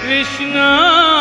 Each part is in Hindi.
Krishna.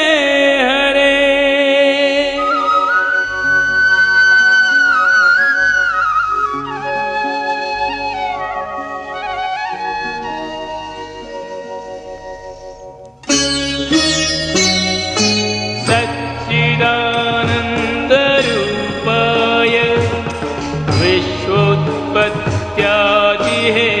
है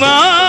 Bye.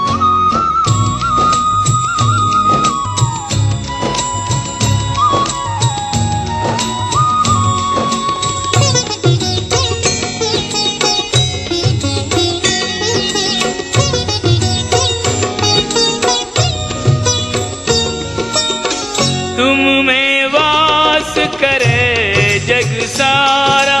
सारा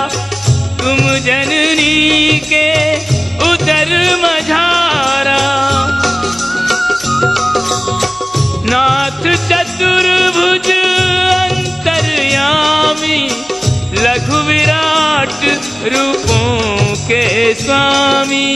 तुम जननी के उदर मझारा। नाथ चतुर्भुज अंतर्यामी लघु विराट रूपों के स्वामी।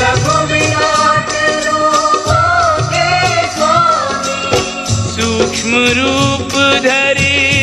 लघु विराट रूपों के स्वामी। सूक्ष्म रूप धरी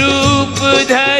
रूप धर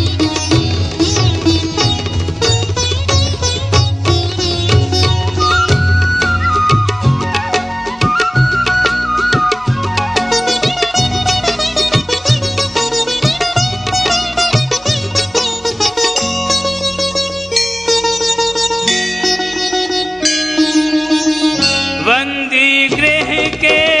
okay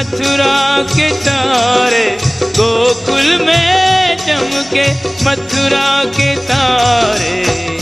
मथुरा के तारे गोकुल में चमके मथुरा के तारे।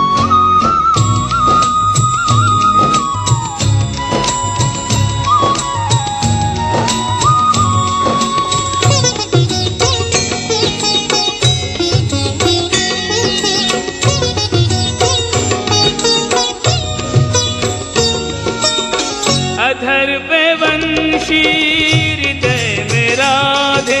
शीर हृदय मेरा राधे।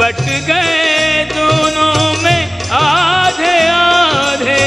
बट गए दोनों में आधे आधे।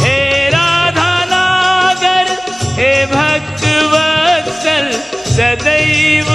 हे राधा नागर, हे भक्त वत्सल, सदैव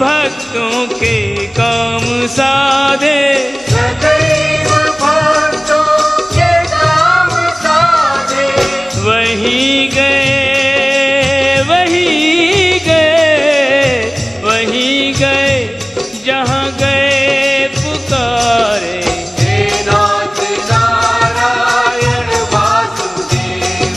भक्तों के काम साधे।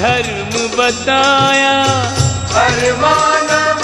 धर्म बताया। हर मानव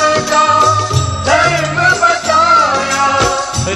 धर्म बताया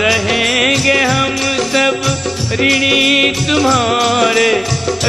रहेंगे हम सब ऋणी तुम्हारे।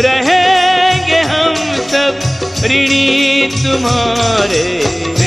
रहेंगे हम सब ऋणी तुम्हारे।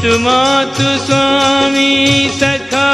पितुमातु स्वामी सखा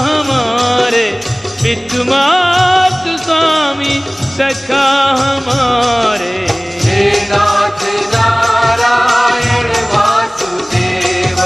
हमारे। पितुमातु स्वामी सखा हमारे। हे नाथ नारायण वासुदेव।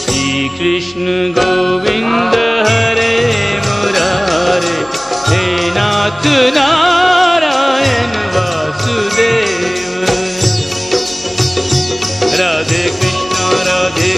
श्री कृष्ण गोविंद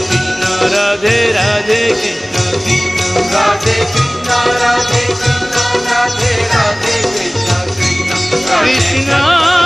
कृष्ण राधे राधे कृष्ण। कृष्ण राधे कृष्ण राधे कृष्ण राधे राधे कृष्ण कृष्ण। कृष्ण।